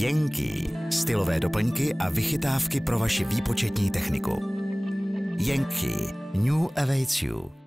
Yankee. Stylové doplňky a vychytávky pro vaši výpočetní techniku. Yankee. New awaits you.